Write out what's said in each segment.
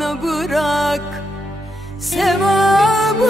bana bırak. Sevabın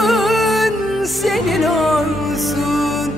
senin olsun.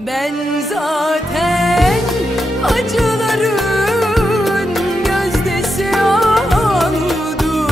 Ben zaten acıların gözdesi oldum.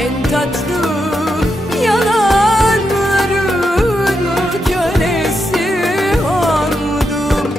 En tatlı yalanların kölesi oldum.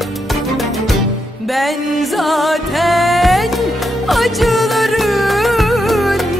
Ben zaten acıların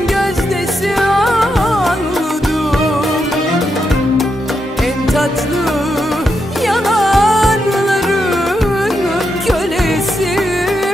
gözdesi oldum En tatlı yalanların kölesi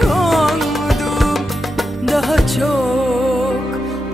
oldum Daha çok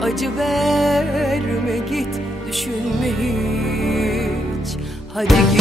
acı verme git düşünme hiç. Hadi git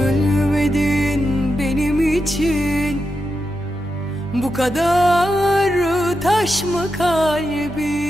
Üzülmedin benim için. Bu kadar taş mı kalbin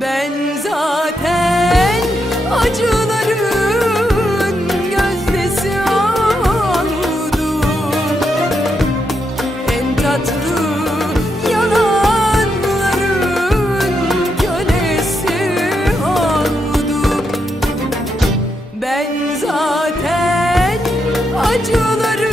Ben zaten acıların gözdesi oldum. En tatlı yalanların kölesi oldum. Ben zaten acıların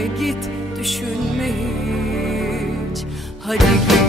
verme git düşünme hiç. Hadi git.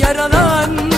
Yaralandım,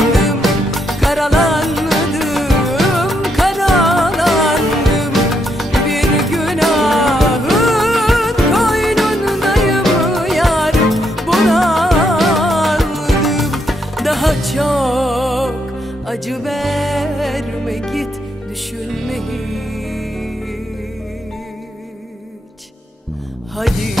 düşünme hiç Hadi